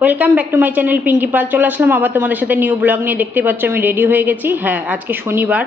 Welcome back to my channel Pinky Pal চলে আসলাম আবার তোমাদের সাথে নিউ ব্লগ নিয়ে। দেখতে পাচ্ছ, আমি রেডি হয়ে গেছি। হ্যাঁ আজকে শনিবার।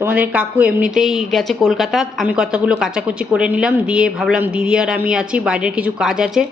তোমাদের কাকু এমনিতেই গেছে কলকাতা। আমি কতগুলো কাচাকুচি করে নিলাম, দিয়ে ভাবলাম দিদি আর আমি আছি, বাইরের কিছু কাজ আছে।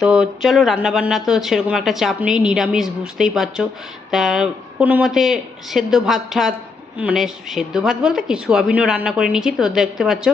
তো চলো, রান্নাবান্না তো সেরকম একটা চাপ নেই, নিরামিষ বুঝতেই পারছ। তা কোনো মতে সেদ্ধ ভাত ঠাত মানে সেদ্ধ ভাত বলতে কি, সোয়াবিনও রান্না করে নিয়েছি, তো দেখতে পাচ্ছ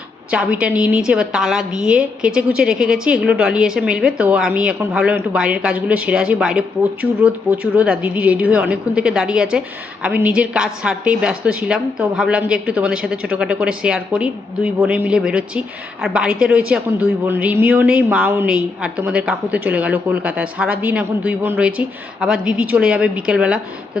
চাবিটা নিয়ে নিয়েছি, এবার তালা দিয়ে কেচে কুচে রেখে গেছি, এগুলো ডলি এসে মেলবে। তো আমি এখন ভাবলাম একটু বাইরের কাজগুলো সেরে আসি। বাইরে প্রচুর রোদ প্রচুর রোদ, আর দিদি রেডি হয়ে অনেকক্ষণ থেকে দাঁড়িয়ে আছে। আমি নিজের কাজ সারতেই ব্যস্ত ছিলাম। তো ভাবলাম যে একটু তোমাদের সাথে ছোটোখাটো করে শেয়ার করি। দুই বোনে মিলে বেরোচ্ছি। আর বাড়িতে রয়েছে এখন দুই বোন, রিমিও নেই, মাও নেই। আর তোমাদের কাকু তো চলে গেল কলকাতায়। সারাদিন এখন দুই বোন রয়েছি। আবার দিদি চলে যাবে বিকেলবেলা। তো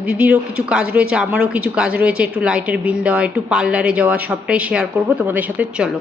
দিদিরও কিছু কাজ রয়েছে, আমারও কিছু কাজ রয়েছে। একটু লাইটের বিল দেওয়া, একটু পার্লারে যাওয়া, সবটাই শেয়ার করব তোমাদের সাথে। চলো।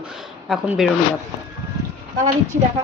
এখন বেরোনো যাক। তালা দিচ্ছি দেখা।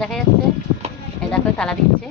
দেখা যাচ্ছে। দেখো তালা দিচ্ছে।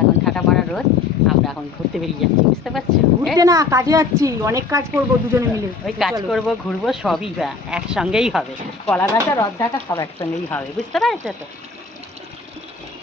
এখন ঠাটা মারা রোদ। আমরা এখন ঘুরতে বেরিয়ে যাচ্ছি বুঝতে পারছ? ঘুরতে না কাজে যাচ্ছি। অনেক কাজ করব দুজনে মিলে। ওই কাজ। করব ঘুরবো সবই বা একসঙ্গেই হবে। কলা গাছা রথ ঢাকা সব একসঙ্গেই হবে বুঝতে পারছ তো?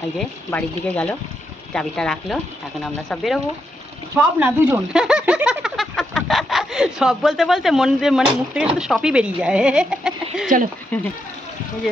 এই যে বাড়ির দিকে গেল চাবিটা রাখল এখন আমরা সব বেরোবো। সব না দুজন। সব বলতে বলতে মন মানে মুখ থেকে শুধু সবই বেরিয়ে যায়। চলো। এই যে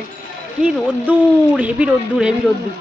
কি রোদ্দুর হেভি রোদ্দুর হেভি রোদ্দুর।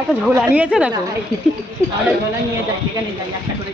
একটা ঝোলা নিয়েছে দেখো। আমরা ঝোলা নিয়ে যাই সেখানে যাই একটা করে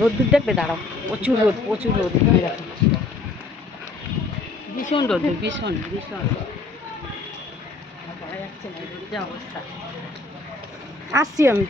রোদ্দুর দেখবে দাঁড়াও। প্রচুর রোদ প্রচুর রোদ। ভীষণ রোদ ভীষণ ভীষণ। আসছি আমি।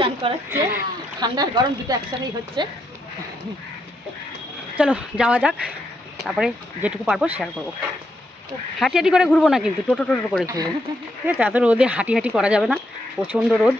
চান করাচ্ছে। ঠান্ডা গরম দুটো একসাথেই হচ্ছে। চলো যাওয়া যাক। তারপরে যেটুকু পারব শেয়ার করব। হাঁটি হাঁটি করে ঘুরবো না কিন্তু টোটো টোটো করে ঘুরবো। ঠিক আছে এত রোদে হাঁটি হাঁটি করা যাবে না প্রচণ্ড রোদ।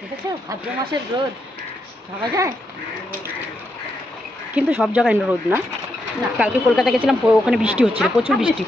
দেখেছ ভাদ্র মাসের রোদ। ভাবা যায়? কিন্তু সব জায়গায় রোদ না। না। কালকে কলকাতা গেছিলাম ওখানে বৃষ্টি হচ্ছিল প্রচুর বৃষ্টি।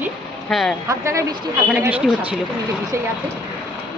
হ্যাঁ। জায়গায় বৃষ্টি? ওখানে বৃষ্টি হচ্ছিল। মিশেই আছে।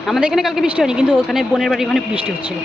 আমাদের এখানে কালকে বৃষ্টি হয়নি কিন্তু ওখানে বোনের বাড়ি ওখানে বৃষ্টি হচ্ছিল।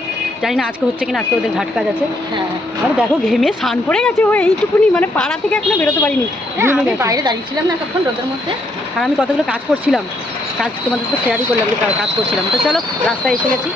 জানি না আজকে হচ্ছে কিনা আজকে ওদের ঘাট কাজ আছে। হ্যাঁ। আর দেখো ঘেমে স্নান করে গেছে ও এইটুকুনি মানে পাড়া থেকে এখনও বেরোতে পারিনি। হ্যাঁ, আমি বাইরে দাঁড়িয়েছিলাম না তখন রোদের মধ্যে। আর আমি কতগুলো কাজ করছিলাম কাজ তোমাদের তো শেয়ারই করলাম যে কাজ করছিলাম। তো চলো রাস্তায় এসে গেছি।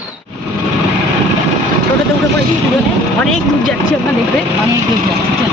টোটোতে উঠে পড়েছি দুজনে অনেক দূর যাচ্ছি আমরা দেখবে। অনেক দূর যাচ্ছে?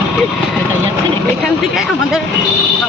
এখান থেকে আমাদের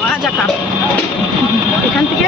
রাজাকা এখান থেকে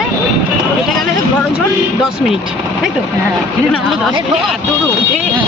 এটা গেলে গরজন দশ মিনিট। তাই তো হ্যাঁ কিন্তু আমরা দশ মিনিট এত রোদে হ্যাঁ,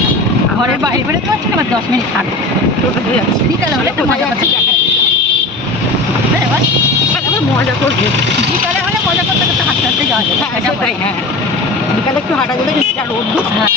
ঘরের বাইরে বেরোতে পারছি না এবার দশ মিনিট থাকবে টোটোতে যাচ্ছি। বিকালে হলে একটু মজা হ্যাঁ, আমরা মজা করব বিকালে হলে মজা করতে করতে হাঁটতে হাঁটতে যাওয়া যাবে হ্যাঁ হ্যাঁ বিকালে একটু হাঁটা গেলে যা রোদ্দুর হ্যাঁ।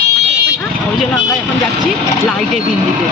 ওই জন্য আমরা এখন যাচ্ছি লাইটের বিল দিতে।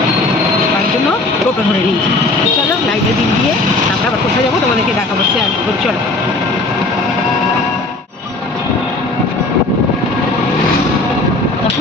তার জন্য টোটো ধরে নিয়েছি। চলো লাইটের বিল দিয়ে তারপরে আবার কোথায় যাব? তোমাদেরকে দেখাবো। শেয়ার করব। চলো।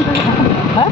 হ্যাঁ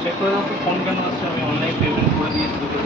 চেক করে হয়ে তো ফোন কেন আসছে? আমি অনলাইন পেমেন্ট করে দিয়েছি তোকে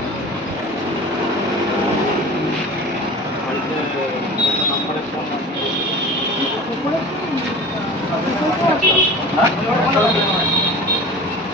নাম্বারে ফোন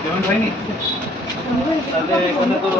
পেমেন্ট হয়নি? তাহলে এখানে তো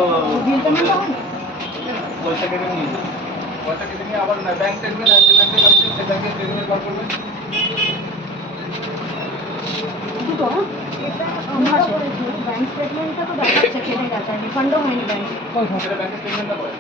পয়সা কেটে নিয়ে পয়সা কেটে নিয়ে আবার ব্যাংক স্টেটমেন্ট আছে ব্যাংকে যাচ্ছে সে ব্যাংকে স্টেটমেন্ট বার করবে। ব্যাংক স্টেটমেন্টটা তো দেখাচ্ছে কেটে গেছে রিফান্ডও হয়নি ব্যাংক সেটা ব্যাংকের স্টেটমেন্টটা করে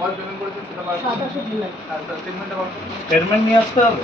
কল পেমেন্ট করেছেন সেটা বার সাতাশে জুলাই। স্টেটমেন্টটা বার করুন। নিয়ে আসতে হবে?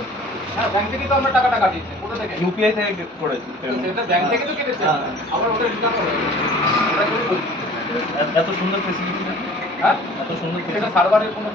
হ্যাঁ ব্যাংক থেকে তো আমরা টাকাটা কাটিয়েছি কোথা থেকে? ইউপিআই থেকে করেছি সেটা ব্যাংক থেকে তো কেটেছে। আবার ওটা রিটার্ন করে ওটা করে বলছি এত সুন্দর ফেসিলিটি হ্যাঁ? এত সুন্দর সেটা সার্ভারের কোনো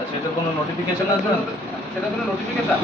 আচ্ছা এটা কোনো নোটিফিকেশন আছে? সেটা কোনো নোটিফিকেশন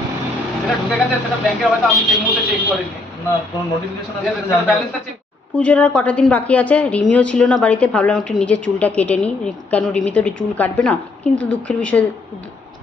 সেটা ঢুকে গেছে সেটা ব্যাংকে হয়তো আমি সেই মুহূর্তে চেক করিনি। না কোনো নোটিফিকেশন আছে ব্যালেন্সটা চেক পুজোর আর কটা দিন বাকি আছে? রিমিও ছিল না বাড়িতে ভাবলাম একটু নিজের চুলটা কেটে নিই। কেন রিমি তো চুল কাটবে না? কিন্তু দুঃখের বিষয়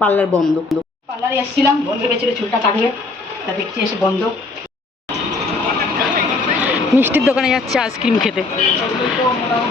পার্লার বন্ধ। পার্লারে এসেছিলাম বোন ভেবেছিল চুলটা কাটবে। তা দেখছি এসে বন্ধ। মিষ্টির দোকানে যাচ্ছে আইসক্রিম খেতে।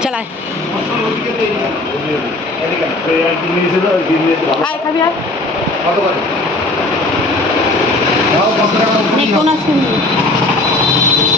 চালায় আয়। খাবি আয়। কোন আইসক্রিম নিবি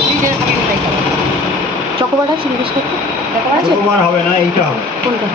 তুই যেরকম এটাই খাব চকোবার আছে? হবে না এইটা হবে। কোনটা?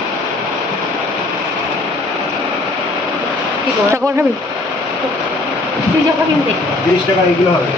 কি খাবি? তুই যা খাবি টাকা এইগুলো হবে।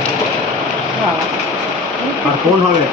আর কোন হবে?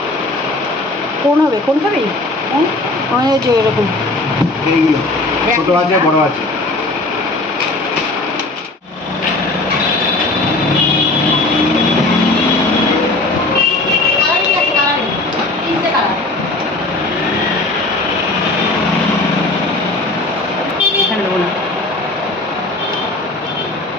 কোন হবে? কোন খাবি? কোন ওই যে এরকম। এইগুলো। ছোট আছে বড় আছে এখানে দেবো না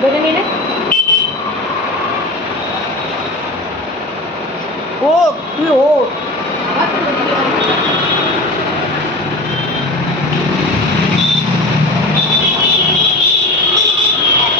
দই নিলে ও তুই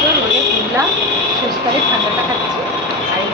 ও রোদে কিনলাম শেষকালে ঠান্ডাটা খাচ্ছি আর এই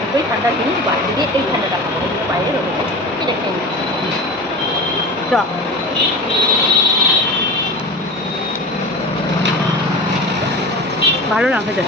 দুটোই ঠান্ডা জিনিস বাইরে দিয়ে এই ঠান্ডাটা খাব বাইরে রয়েছে এটা খেয়ে নিচ্ছি চ ভালো না খেতে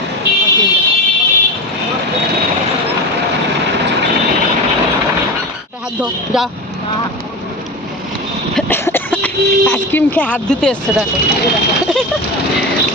হাত ধো যা। আইসক্রিম খেয়ে হাত ধুতে এসছে দেখো।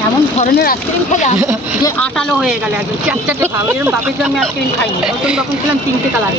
এমন ধরনের আইসক্রিম খেলাম যে আটালো হয়ে গেল একদম চারচাটে খাব এরকম বাপের জন্য আইসক্রিম খাইনি। নতুন রকম খেলাম তিনটে কালার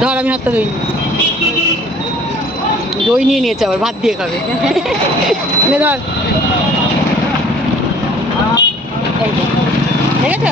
ধর আমি হাতটা ধুই। দই নিয়ে নিয়েছে আবার ভাত দিয়ে খাবে। নে ধর। ঠিক আছে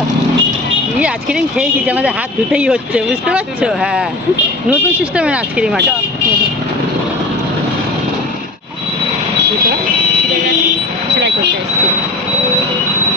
এই আইসক্রিম খেয়েছি যে আমাদের হাত ধুতেই হচ্ছে, বুঝতে পারছ? হ্যাঁ নতুন সিস্টেমের আইসক্রিম আটা।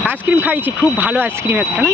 আইসক্রিম খাইছি, খুব ভালো আইসক্রিম একটা, না?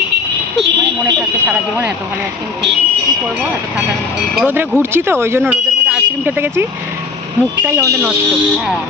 মানে মনে থাকতে সারা জীবন এত ভালো আইসক্রিম রোদে ঘুরছি তো, ওই জন্য রোদের মধ্যে আইসক্রিম খেতে গেছি। মুখটাই আমাদের নষ্ট। হ্যাঁ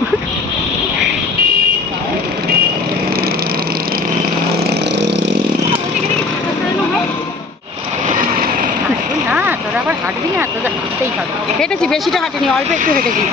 হাঁটবি না তোরা আবার হাঁটবি না তোদের হাঁটতেই হবে। হেঁটেছি বেশিটা হাঁটিনি অল্প একটু হেঁটেছি।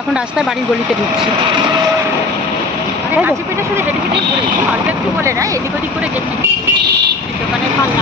এখন রাস্তায় বাড়ির গলিতে ঢুকছি।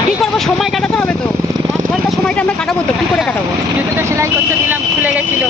কি করব? সময় কাটাতে হবে তো। এক ঘণ্টা সময়টা আমরা কাটাবো তো কি করে কাটাবো? সেলাই করতে দিলাম খুলে গেছিল।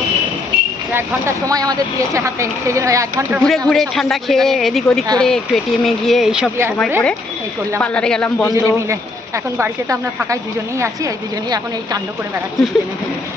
এক ঘণ্টা সময় আমাদের দিয়েছে হাতে সেই জন্য এক ঘণ্টা ঘুরে ঘুরে ঠান্ডা খেয়ে এদিক ওদিক করে একটু এটিএমে গিয়ে এইসব সময় করে করলাম। পার্লারে গেলাম বন্ধ। মিলে। এখন বাড়িতে তো আমরা ফাঁকায় দুজনেই আছি এই দুজনেই এখন এই কাণ্ড করে বেড়াচ্ছি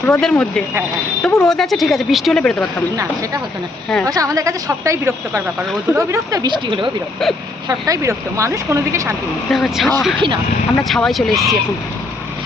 রোদের মধ্যে? হ্যাঁ হ্যাঁ। তবু রোদ আছে ঠিক আছে বৃষ্টি হলে বেরোতে পারতাম। না সেটা হতো না। অবশ্য আমাদের কাছে সবটাই বিরক্তকর ব্যাপার রোদ হলেও বিরক্ত বৃষ্টি হলেও বিরক্ত। সবটাই বিরক্ত মানুষ কোনো দিকে শান্তি নেই। দেখো ছাওয়া না? আমরা ছাওয়াই চলে এসেছি এখন।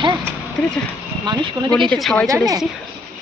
হ্যাঁ। ঠিক আছে। মানুষ কোনো দিকে গলিতে ছাওয়াই চলে? এসেছি।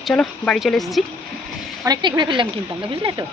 চলো বাড়ি চলে এসেছি। অনেকটাই ঘুরে ফেললাম কিন্তু আমরা বুঝলে তো?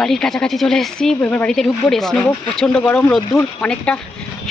বাড়ির কাছাকাছি চলে এসেছি এবার বাড়িতে ঢুকবো রেস্ট নেব। প্রচণ্ড গরম রোদ্দুর অনেকটা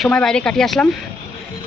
সময় বাইরে কাটিয়ে আসলাম।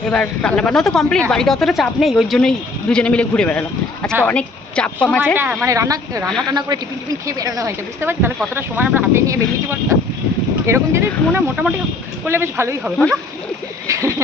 এবার রান্না বান্নাও তো কমপ্লিট হ্যাঁ। বাড়িতে অতটা চাপ নেই ওই জন্যই দুজনে মিলে ঘুরে বেড়ালাম। আজকে হ্যাঁ। অনেক চাপ কম আছে। মানে রান্না রান্না টান্না করে টিফিন টিফিন খেয়ে বেরোনো হয়েছে বুঝতে পারছি? তাহলে কতটা সময় আমরা হাতে নিয়ে বেরিয়েছি বলতো? এরকম যদি মনে মোটামুটি করলে বেশ ভালোই হবে বলো?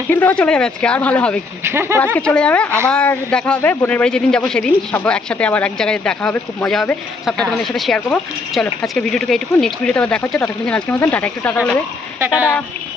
কিন্তু ও চলে যাবে আজকে আর ভালো হবে কি? আজকে চলে যাবে আবার দেখা হবে বোনের বাড়ি যেদিন যাব সেদিন সব একসাথে আবার এক জায়গায় দেখা হবে খুব মজা হবে সবটা হ্যাঁ। তোমাদের সাথে শেয়ার করব। চলো আজকে ভিডিওটুকু এইটুকু নেক্সট ভিডিওতে আবার দেখা হচ্ছে ততক্ষণ আজকের মতন টাটা একটু টাটা বলে টাটা।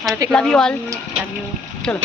ভালো থেকো। অল. লাভ ইউ চলো।